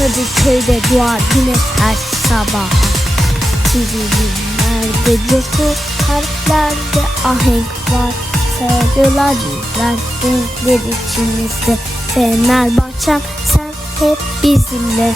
Hadi köyde dua yine her sabah. Çizimlerde coşku harflerde ahenk var. Sarılar yüzler renkler içimizde. Fenerbahçem sen hep bizimle.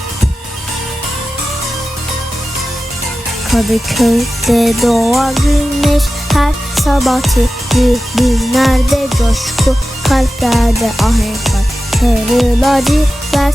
Kadıköy'de doğar güneş her sabah Tribünlerde coşku kalplerde ahenk var. Sarılar yüzler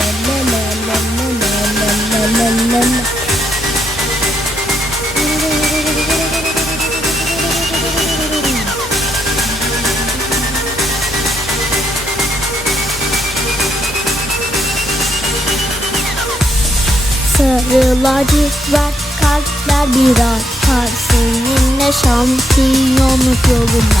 lacivert kalpler bir atar Seninle şampiyonluk yolunda.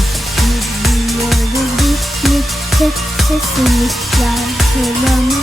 Yürüyoruz birlikte sesimiz. Yankılanır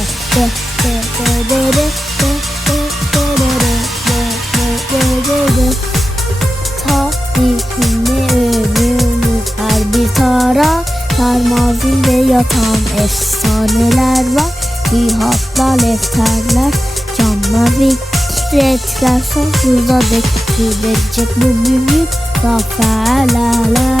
yatan efsaneler var Cihatlar, lefterler, camlar, fikretler Sonsuza dek sürecek bu büyük zaferler.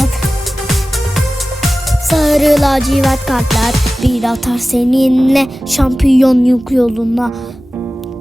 Sarı lacivert kalpler bir atar seninle Şampiyonluk yoluna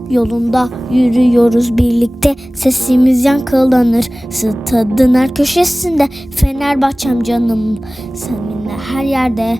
Yolunda yürüyoruz birlikte Sesimiz yankılanır Stadın her köşesinde Fenerbahçem canım Seninle her yerde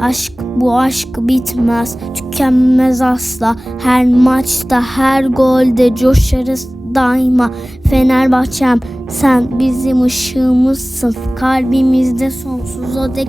Aşk bu aşk bitmez Tükenmez asla. Her maçta her golde coşarız daima. Fenerbahçem sen bizim ışığımızsın. Kalbimizde sonsuza dek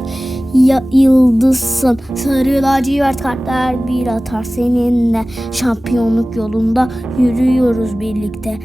ya yıldızsın. Sarı lacivert kartlar bir atar seninle. Şampiyonluk yolunda yürüyoruz birlikte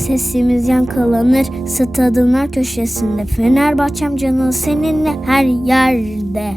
Sesimiz yankılanır stadın her köşesinde. Fenerbahçem canı seninle her yerde